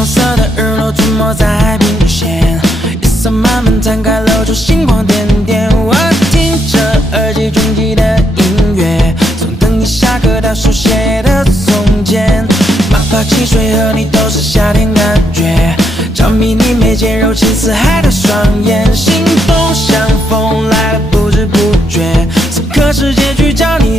黄色的日落沉没在海平线，夜色慢慢摊开，露出星光点点。我听着耳机中记的音乐，从等你下课到书写的从前，冒泡汽水和你都是夏天感觉，着迷你眉间柔情似海的双眼，心动像风来的不知不觉，此刻世界聚焦你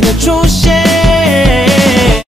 的出现。